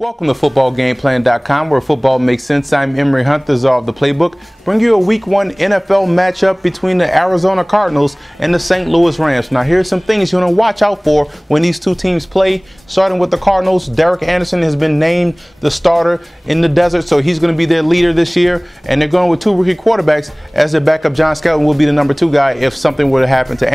Welcome to FootballGamePlan.com, where football makes sense. I'm Emory Hunt, the czar of the playbook. Bring you a Week One NFL matchup between the Arizona Cardinals and the St. Louis Rams. Now, here's some things you want to watch out for when these two teams play. Starting with the Cardinals, Derek Anderson has been named the starter in the desert, so he's going to be their leader this year. And they're going with two rookie quarterbacks as their backup. John Skelton will be the number two guy if something were to happen to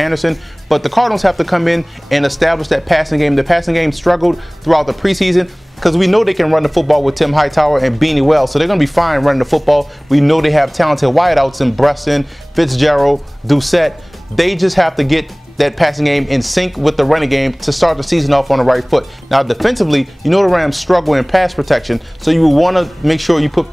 Anderson. But the Cardinals have to come in and establish that passing game. The passing game struggled throughout the preseason because we know they can run the football with Tim Hightower and Beanie Wells, so they're going to be fine running the football. We know they have talented wideouts in Breaston, Fitzgerald, Doucet. They just have to get that passing game in sync with the running game to start the season off on the right foot. Now, defensively, you know the Rams struggle in pass protection, so you want to make sure you put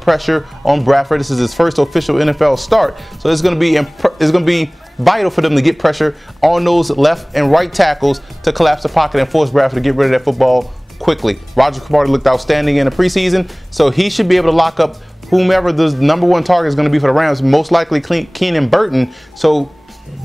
pressure on Bradford. This is his first official NFL start, so it's going to be it's going to be vital for them to get pressure on those left and right tackles to collapse the pocket and force Bradford to get rid of that football quickly. Rodgers-Cromartie looked outstanding in the preseason, so he should be able to lock up whomever the number one target is going to be for the Rams, most likely Keenan Burton. So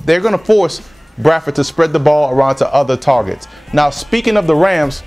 they're going to force Bradford to spread the ball around to other targets. Now, speaking of the Rams,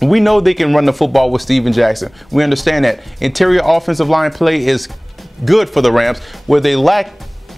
we know they can run the football with Steven Jackson. We understand that. Interior offensive line play is good for the Rams. Where they lack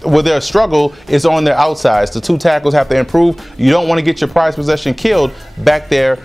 where their struggle is on their outsides. The two tackles have to improve. You don't want to get your prize possession killed back there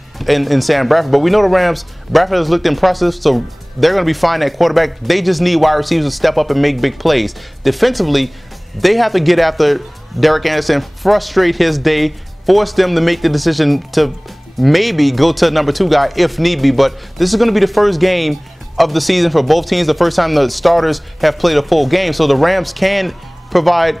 in, in Sam Bradford. But we know the Rams, Bradford has looked impressive, so they're going to be fine at quarterback. They just need wide receivers to step up and make big plays. Defensively, they have to get after Derek Anderson, frustrate his day, force them to make the decision to maybe go to number two guy if need be. But this is going to be the first game of the season for both teams, the first time the starters have played a full game. So the Rams can provide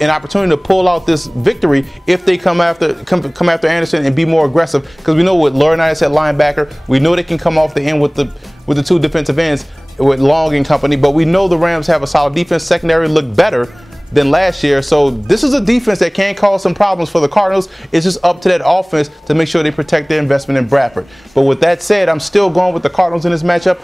an opportunity to pull out this victory if they come after come, come after Anderson and be more aggressive. Because we know with Laurinaitis at linebacker, we know they can come off the end with the with the two defensive ends with Long and company. But we know the Rams have a solid defense. Secondary look better than last year. So this is a defense that can cause some problems for the Cardinals. It's just up to that offense to make sure they protect their investment in Bradford. But with that said, I'm still going with the Cardinals in this matchup.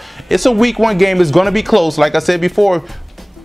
It's a week one game. It's going to be close. Like I said before,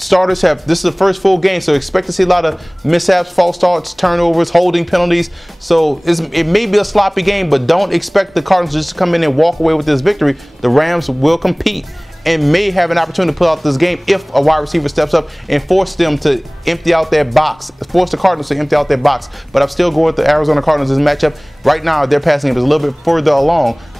starters have this is the first full game, so expect to see a lot of mishaps, false starts, turnovers, holding penalties. So it may be a sloppy game, but don't expect the Cardinals just to come in and walk away with this victory. The Rams will compete and may have an opportunity to pull out this game if a wide receiver steps up and force them to empty out their box, force the Cardinals to empty out their box. But I'm still going with the Arizona Cardinals in this matchup. Right now, their passing game is a little bit further along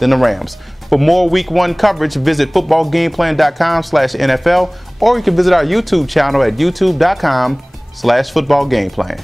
than the Rams. For more Week 1 coverage, visit footballgameplan.com slash NFL, or you can visit our YouTube channel at youtube.com slash footballgameplan.